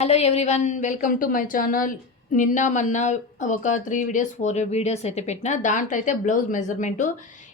Hello everyone welcome to my channel నిన్న మొన్న ఒక త్రీ వీడియోస్ ఫోర్ వీడియోస్ అయితే పెట్టిన. దాంట్లో అయితే బ్లౌజ్ మెజర్మెంట్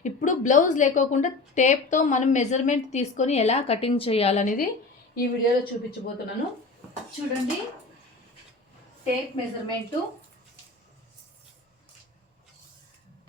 ఇప్పుడు బ్లౌజ్ లేకోకుండా టేప్తో మనం మెజర్మెంట్ తీసుకొని ఎలా కటింగ్ చేయాలనేది ఈ వీడియోలో చూపించబోతున్నాను. చూడండి. టేప్ మెజర్మెంటు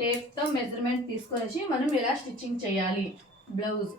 టేప్తో మెజర్మెంట్ తీసుకొని మనం ఎలా స్టిచ్చింగ్ చేయాలి? బ్లౌజ్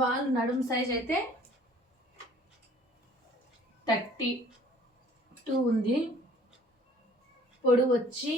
వాళ్ళు నడుము సైజ్ అయితే థర్టీ టూ ఉంది. పొడవు వచ్చి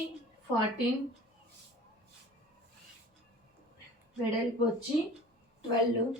ఫార్టీన్ వెడల్పు వచ్చి ట్వెల్వ్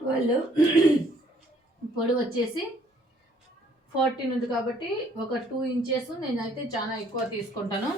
ట్వెల్వ్ పొడవు వచ్చేసి ఫార్టీన్ ఉంది కాబట్టి ఒక టూ ఇంచెస్ నేనైతే చాలా ఎక్కువ తీసుకుంటాను.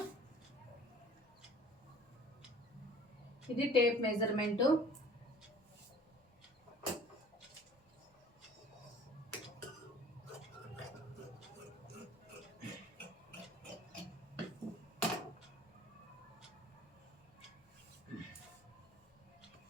ఇది టేప్ మెజర్మెంటు.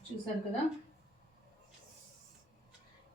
చూసారు కదా?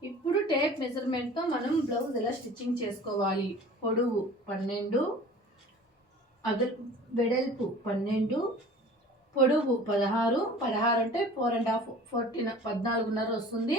ఇప్పుడు టేప్ మెజర్మెంట్తో మనం బ్లౌజ్ ఎలా స్టిచ్చింగ్ చేసుకోవాలి? పొడవు పన్నెండు అదర్ వెడల్పు పన్నెండు పొడవు పదహారు పదహారు అంటే ఫోర్ అండ్ హాఫ్ ఫోర్టీన్ పద్నాలుగున్నర వస్తుంది.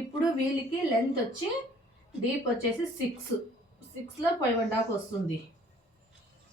ఇప్పుడు వీళ్ళకి లెంత్ వచ్చి డీప్ వచ్చేసి సిక్స్ సిక్స్లో ఫైవ్ అండ్ హాఫ్ వస్తుంది.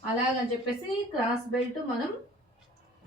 అలాగని చెప్పేసి క్రాస్ బెల్ట్ మనం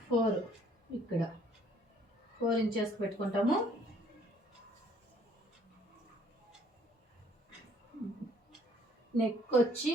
ఫోర్ ఇక్కడ ఫోర్ ఇంచెస్ పెట్టుకుంటాము. నెక్ వచ్చి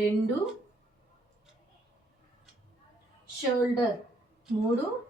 రెండు షోల్డర్. మూడు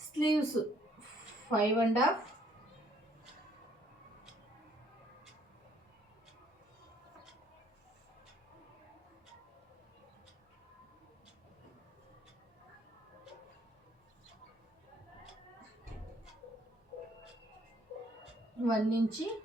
sleeves. Five and half. One inch.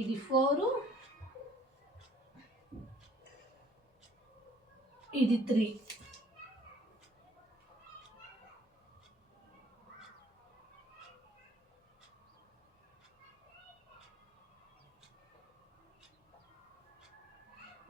ఇది ఫోరు. ఇది త్రీ.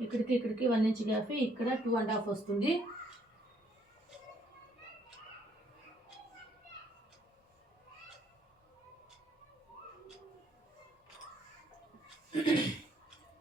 ఇక్కడికి ఇక్కడికి వన్ ఇంచ్ గ్యాప్ ఇక్కడ టూ అండ్ హాఫ్ వస్తుంది.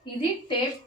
ఇది టేప్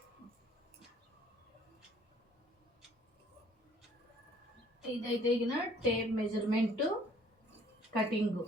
ఇదైతే టేప్ మెజర్మెంట్ కటింగ్.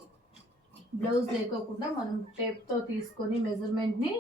బ్లౌజ్ లేకోకుండా మనం టేప్తో తీసుకొని మెజర్మెంట్ని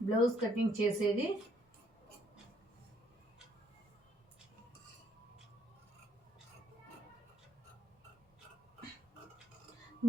బ్లౌజ్ కటింగ్ చేసేది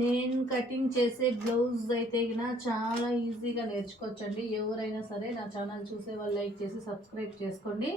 నేను కటింగ్ చేసే బ్లౌజ్ అయితే గిన చాలా ఈజీగా నేర్చుకోవచ్చండి. ఎవరైనా సరే నా ఛానల్ చూసే వాళ్ళు లైక్ చేసి సబ్స్క్రైబ్ చేసుకోండి.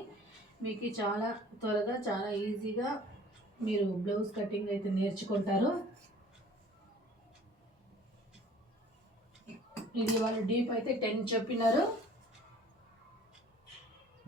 మీకు చాలా త్వరగా చాలా ఈజీగా మీరు బ్లౌజ్ కటింగ్ అయితే నేర్చుకుంటారు. ఇది వాళ్ళు డీప్ అయితే టెన్ చెప్పినారు.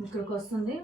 ఇక్కడికి వస్తుంది.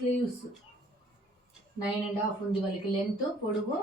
స్లీవ్స్. నైన్ అండ్ హాఫ్ ఉంది వాళ్ళకి లెంత్ పొడుగు.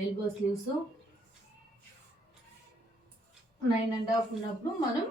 Elbow sleeves nine and half ఉన్నప్పుడు మనం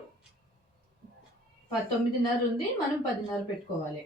పంతొమ్మిదిన్నర ఉంది మనం పదిన్నర పెట్టుకోవాలి.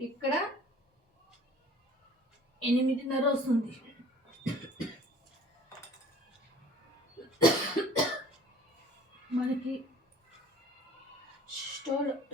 ఇక్కడ ఎనిమిదిన్నర వస్తుంది.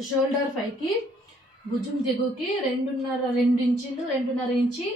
షోల్డర్ పైకి భుజం దిగుకి రెండున్నర రెండు ఇంచులు రెండున్నర ఇంచి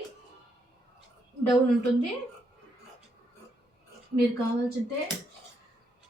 డౌన్ ఉంటుంది. మీరు కావాల్సింటే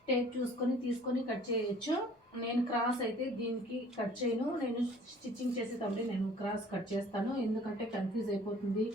టేప్ చూసుకొని తీసుకొని కట్ చేయొచ్చు. నేను క్రాస్ అయితే దీనికి కట్ చేయను. నేను స్టిచ్చింగ్ స్టిచ్చింగ్ చేసేటప్పుడు నేను క్రాస్ కట్ చేస్తాను. ఎందుకంటే కన్ఫ్యూజ్ అయిపోతుంది.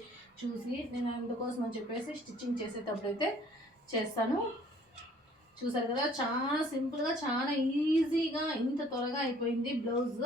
చూసి నేను అందుకోసం అని చెప్పేసి స్టిచ్చింగ్ చేసేటప్పుడు అయితే చేస్తాను. చూసారు కదా చాలా సింపుల్గా చాలా ఈజీగా ఇంత త్వరగా అయిపోయింది బ్లౌజ్.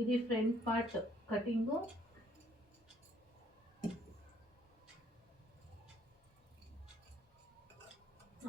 ఇది front part cutting.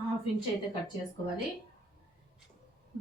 Half inch అయితే కట్ చేసుకోవాలి.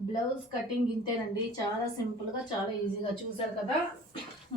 బ్లౌజ్ కటింగ్ ఇంతేనండి చాలా సింపుల్గా చాలా ఈజీగా చూసారు కదా.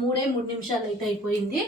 మూడే మూడు నిమిషాలు అయితే అయిపోయింది.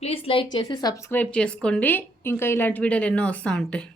ప్లీజ్ లైక్ చేసి సబ్స్క్రైబ్ చేసుకోండి. ఇంకా ఇలాంటి వీడియోలు ఎన్నో వస్తూ ఉంటాయి.